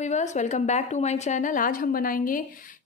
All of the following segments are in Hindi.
Viewers welcome back to my channel आज हम बनाएँगे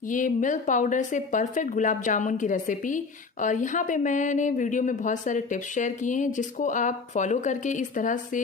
ये मिल्क पाउडर से परफेक्ट गुलाब जामुन की रेसिपी और यहाँ पे मैंने वीडियो में बहुत सारे टिप्स शेयर किए हैं, जिसको आप फॉलो करके इस तरह से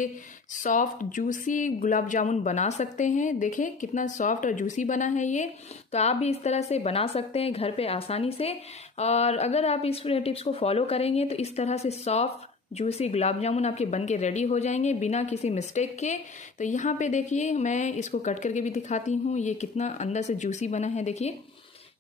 सॉफ्ट जूसी गुलाब जामुन बना सकते हैं। देखें कितना सॉफ्ट और जूसी बना है ये। तो आप भी इस तरह से बना सकते हैं घर पर आसानी से। और अगर आप इस टिप्स को फॉलो करेंगे तो इस तरह से सॉफ्ट जूसी गुलाब जामुन आपके बन के रेडी हो जाएँगे बिना किसी मिस्टेक के। तो यहाँ पे देखिए, मैं इसको कट करके भी दिखाती हूँ। ये कितना अंदर से जूसी बना है, देखिए।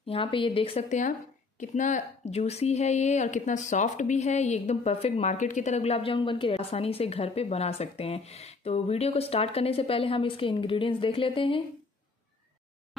यहाँ पे ये देख सकते हैं आप, कितना जूसी है ये और कितना सॉफ्ट भी है। ये एकदम परफेक्ट मार्केट की तरह गुलाब जामुन बन के आसानी से घर पे बना सकते हैं। तो वीडियो को स्टार्ट करने से पहले हम इसके इंग्रेडिएंट्स देख लेते हैं।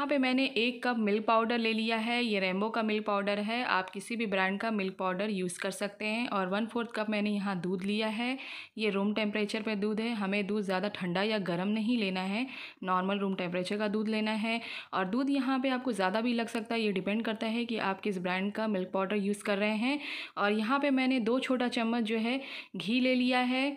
यहाँ पे मैंने एक कप मिल्क पाउडर ले लिया है। ये रेम्बो का मिल्क पाउडर है। आप किसी भी ब्रांड का मिल्क पाउडर यूज़ कर सकते हैं और वन फोर्थ कप मैंने यहाँ दूध लिया है। ये रूम टेम्परेचर पे दूध है। हमें दूध ज़्यादा ठंडा या गर्म नहीं लेना है। नॉर्मल रूम टेम्परेचर का दूध लेना है। और दूध यहाँ पर आपको ज़्यादा भी लग सकता है। ये डिपेंड करता है कि आप किस ब्रांड का मिल्क पाउडर यूज़ कर रहे हैं। और यहाँ पर मैंने दो छोटा चम्मच जो है घी ले लिया है।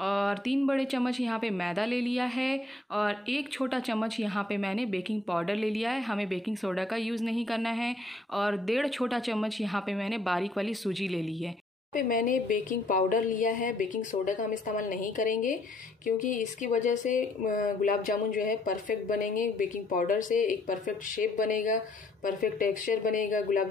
और तीन बड़े चम्मच यहाँ पर मैदा ले लिया है। और एक छोटा चम्मच यहाँ पर मैंने बेकिंग पाउडर ले लिया है, हमें बेकिंग सोडा का यूज़ नहीं करना है और डेढ़ छोटा चम्मच यहाँ पे मैंने बारीक वाली सूजी ले ली है। पे मैंने बेकिंग पाउडर लिया है, बेकिंग सोडा का हम इस्तेमाल नहीं करेंगे क्योंकि इसकी वजह से गुलाब जामुन जो है परफेक्ट बनेंगे बेकिंग पाउडर से एक परफेक्ट शेप बनेगा परफेक्ट टेक्सचर बनेगा गुलाब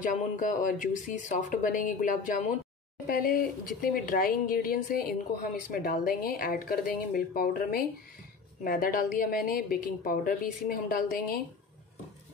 जामुन का और जूसी सॉफ्ट बनेंगे गुलाब जामुन। पहले जितने भी ड्राई इंग्रेडिएंट्स हैं, इनको हम इसमें डाल देंगे ऐड कर देंगे मिल्क पाउडर में। मैदा डाल दिया मैंने बेकिंग पाउडर भी इसी में हम डाल देंगे।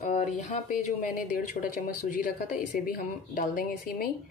और यहाँ पे जो मैंने डेढ़ छोटा चम्मच सूजी रखा था, इसे भी हम डाल देंगे इसी में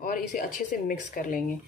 और इसे अच्छे से मिक्स कर लेंगे।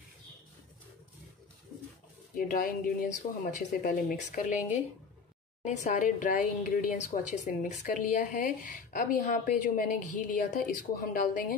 ये ड्राई इंग्रेडिएंट्स को हम अच्छे से पहले मिक्स कर लेंगे। मैंने सारे ड्राई इंग्रेडिएंट्स को अच्छे से मिक्स कर लिया है। अब यहाँ पे जो मैंने घी लिया था, इसको हम डाल देंगे।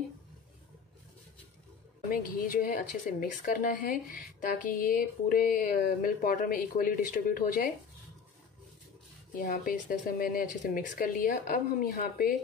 हमें घी जो है, अच्छे से मिक्स करना है ताकि ये पूरे, मिल्क पाउडर में इक्वली डिस्ट्रीब्यूट हो जाए। यहाँ पे इस तरह से मैंने अच्छे से मिक्स कर लिया। अब हम यहाँ पे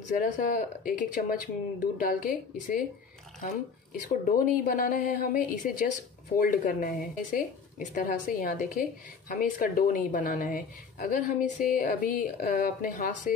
ज़रा सा एक एक चम्मच दूध डाल के इसे हम, इसको डो नहीं बनाना है हमें, इसे जस्ट फोल्ड करना है। इसे इस तरह से यहाँ देखें, हमें इसका डो नहीं बनाना है। अगर हम इसे अभी अपने हाथ से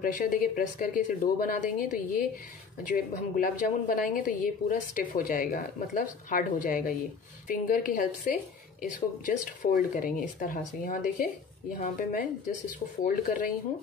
प्रेशर देके प्रेस करके इसे डो बना देंगे तो ये जो हम गुलाब जामुन बनाएँगे तो ये पूरा स्टिफ हो जाएगा मतलब हार्ड हो जाएगा ये। फिंगर की हेल्प से इसको जस्ट फोल्ड करेंगे इस तरह से। यहाँ देखें यहाँ पे मैं जस्ट इसको फोल्ड कर रही हूँ।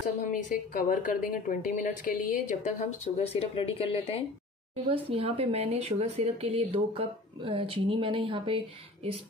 सब हम इसे कवर कर देंगे ट्वेंटी मिनट्स के लिए, जब तक हम शुगर सिरप रेडी कर लेते हैं। तो बस यहाँ पे मैंने शुगर सिरप के लिए दो कप चीनी मैंने यहाँ पे इस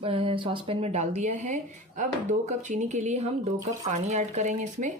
सॉस पैन में डाल दिया है। अब दो कप चीनी के लिए हम दो कप पानी ऐड करेंगे इसमें।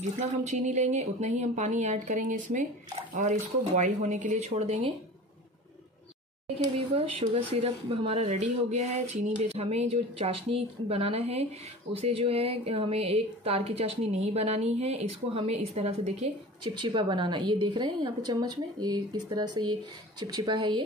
जितना हम चीनी लेंगे, उतना ही हम पानी ऐड करेंगे इसमें और इसको बॉईल होने के लिए छोड़ देंगे। देखिए वीवर शुगर सिरप हमारा रेडी हो गया है। चीनी भी हमें जो चाशनी बनाना है, उसे जो है, हमें एक तार की चाशनी नहीं बनानी है। इसको हमें इस तरह से देखिए, चिपचिपा बनाना। ये देख रहे हैं यहाँ पे चम्मच में? ये किस तरह से ये चिपचिपा है ये।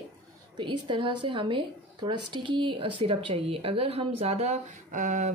तो इस तरह से हमें थोड़ा स्टिकी सिरप चाहिए। अगर हम ज़्यादा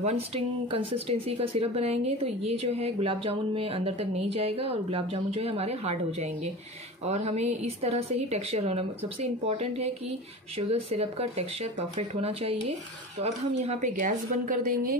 वन स्टिंग कंसिस्टेंसी का सिरप बनाएँगे तो ये जो है गुलाब जामुन में अंदर तक नहीं जाएगा और गुलाब जामुन जो है हमारे हार्ड हो जाएँगे। और हमें इस तरह से ही टेक्सचर होना, सबसे इंपॉर्टेंट है कि शुगर सिरप का टेक्सचर परफेक्ट होना चाहिए। तो अब हम यहाँ पे गैस बंद कर देंगे।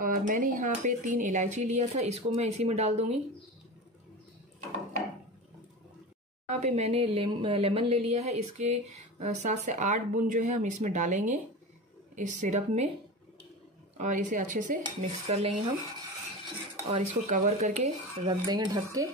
और मैंने यहाँ पे तीन इलायची लिया था, इसको मैं इसी में डाल दूँगी। यहाँ पे मैंने लेम, लेमन ले लिया है। इसके सात से आठ बूंद जो है हम इसमें डालेंगे इस सिरप में। और इसे अच्छे से मिक्स कर लेंगे हम। और इसको कवर करके रख देंगे ढक के।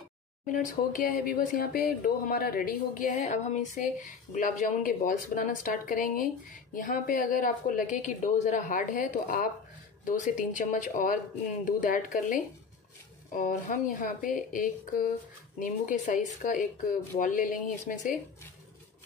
मिनट्स हो गया है भी बस यहाँ पे डो हमारा रेडी हो गया है। अब हम इसे गुलाब जामुन के बॉल्स बनाना स्टार्ट करेंगे। यहाँ पे अगर आपको लगे कि डो ज़रा हार्ड है तो आप दो से तीन चम्मच और दूध ऐड कर लें। और हम यहाँ पे एक नींबू के साइज़ का एक बॉल ले लेंगे इसमें से,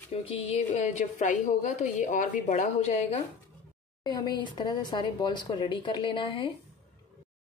क्योंकि ये जब फ्राई होगा तो ये और भी बड़ा हो जाएगा। हमें इस तरह से सारे बॉल्स को रेडी कर लेना है।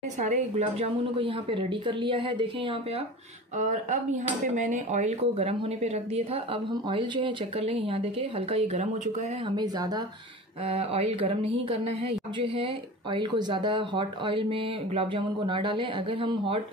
सारे गुलाब जामुनों को यहाँ पे रेडी कर लिया है, देखें यहाँ पे आप। और अब यहाँ पे मैंने ऑयल को गर्म होने पे रख दिया था। अब हम ऑयल जो है चेक कर लेंगे। यहाँ देखें, हल्का ये गर्म हो चुका है। हमें ज़्यादा ऑयल गर्म नहीं करना है। जो है ऑयल को ज़्यादा हॉट ऑयल में गुलाब जामुन को ना डालें। अगर हम हॉट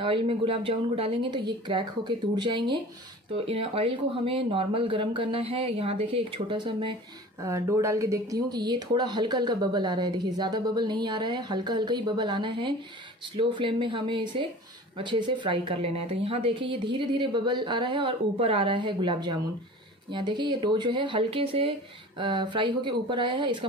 ऑयल में गुलाब जामुन को डालेंगे तो ये क्रैक होके टूट जाएँगे। तो इन ऑयल को हमें नॉर्मल गर्म करना है। यहाँ देखिए, एक छोटा सा मैं डो डाल के देखती हूँ कि ये थोड़ा हल्का हल्का बबल आ रहा है। देखिए, ज़्यादा बबल नहीं आ रहा है। हल्का हल्का ही बबल आना है। स्लो फ्लेम में हमें इसे अच्छे से फ्राई कर लेना है। तो यहाँ देखिए, ये धीरे धीरे बबल आ रहा है और ऊपर आ रहा है गुलाब जामुन। यहाँ देखिए, ये डो जो है हल्के से फ्राई होके ऊपर आया है। इसका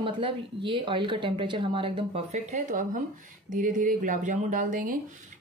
मतलब ये ऑयल का टेम्परेचर हमारा एकदम परफेक्ट है। तो अब हम धीरे धीरे गुलाब जामुन डाल देंगे।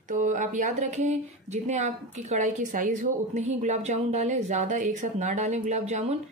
तो आप याद रखें, जितने आपकी कढ़ाई की साइज़ हो, उतने ही गुलाब जामुन डालें। ज़्यादा एक साथ ना डालें गुलाब जामुन।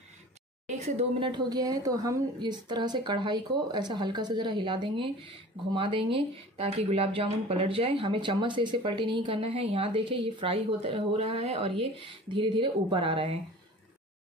एक से दो मिनट हो गया है तो हम इस तरह से कढ़ाई को ऐसा हल्का सा ज़रा हिला देंगे, घुमा देंगे, ताकि गुलाब जामुन पलट जाए। हमें चम्मच से इसे पलटी नहीं करना है। यहाँ देखें ये फ्राई होता, हो रहा है और ये धीरे धीरे ऊपर आ रहा है।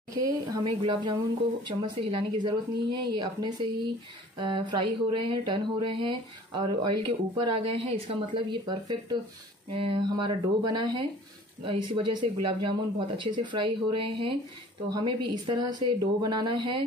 देखिए हमें गुलाब जामुन को चम्मच से हिलाने की ज़रूरत नहीं है, ये अपने से ही फ्राई हो रहे हैं, टर्न हो रहे हैं और ऑयल के ऊपर आ गए हैं। इसका मतलब ये परफेक्ट हमारा डो बना है। इसी वजह से गुलाब जामुन बहुत अच्छे से फ्राई हो रहे हैं। तो हमें भी इस तरह से डो बनाना है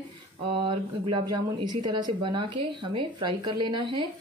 और गुलाब जामुन इसी तरह से बना के हमें फ्राई कर लेना है।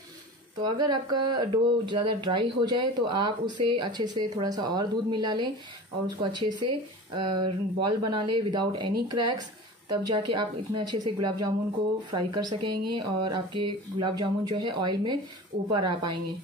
तो अगर आपका डो ज़्यादा ड्राई हो जाए तो आप उसे अच्छे से थोड़ा सा और दूध मिला लें और उसको अच्छे से बॉल बना लें विदाउट एनी क्रैक्स तब जाके आप इतने अच्छे से गुलाब जामुन को फ्राई कर सकेंगे और आपके गुलाब जामुन जो है ऑयल में ऊपर आ पाएँगे।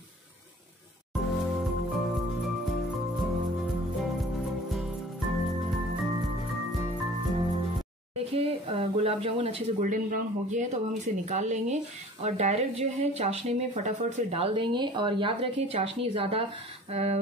देखिए गुलाब जामुन अच्छे से गोल्डन ब्राउन हो गया है तो अब हम इसे निकाल लेंगे और डायरेक्ट जो है चाशनी में फटाफट से डाल देंगे। और याद रखें, चाशनी ज़्यादा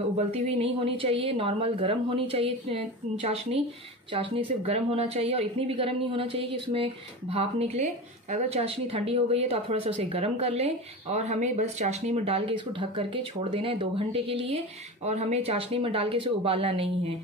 उबलती हुई नहीं होनी चाहिए, नॉर्मल गर्म होनी चाहिए चाशनी। चाशनी सिर्फ़ गर्म होना चाहिए और इतनी भी गर्म नहीं होना चाहिए कि उसमें भाप निकले। अगर चाशनी ठंडी हो गई है तो आप थोड़ा सा उसे गर्म कर लें और हमें बस चाशनी में डाल के इसको ढक करके छोड़ देना है दो घंटे के लिए और हमें चाशनी में डाल के इसे उबालना नहीं है।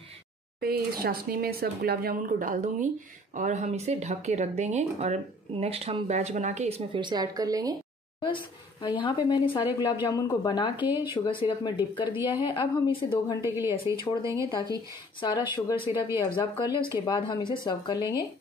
पे इस चाशनी में सब गुलाब जामुन को डाल दूँगी और हम इसे ढक के रख देंगे और नेक्स्ट हम बैच बना के इसमें फिर से ऐड कर लेंगे। बस, यहाँ पे मैंने सारे गुलाब जामुन को बना के शुगर सिरप में डिप कर दिया है। अब हम इसे दो घंटे के लिए ऐसे ही छोड़ देंगे ताकि सारा शुगर सिरप ये ऑब्ज़र्व कर ले, उसके बाद हम इसे सर्व कर लेंगे।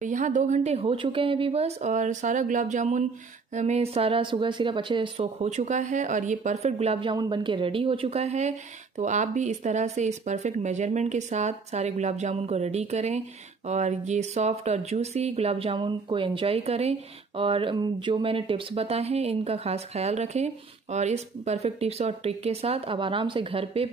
यहाँ दो घंटे हो चुके हैं बस और सारा गुलाब जामुन में सारा शुगर सिरप अच्छे से सोख हो चुका है और ये परफेक्ट गुलाब जामुन बन के रेडी हो चुका है। तो आप भी इस तरह से इस परफेक्ट मेज़रमेंट के साथ सारे गुलाब जामुन को रेडी करें और ये सॉफ्ट और जूसी गुलाब जामुन को एंजॉय करें और जो मैंने टिप्स बताए हैं इनका खास ख्याल रखें और इस परफेक्ट टिप्स और ट्रिक के साथ आप आराम से घर पर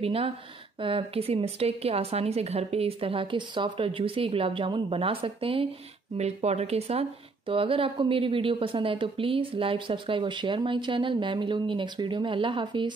बिना किसी मिस्टेक के आसानी से घर पे इस तरह के सॉफ्ट और जूसी गुलाब जामुन बना सकते हैं। मिल्क पाउडर के साथ। तो अगर आपको मेरी वीडियो पसंद आए तो प्लीज़ लाइक, सब्सक्राइब और शेयर माई चैनल। मैं मिलूँगी नेक्स्ट वीडियो में। अल्लाह हाफिज़।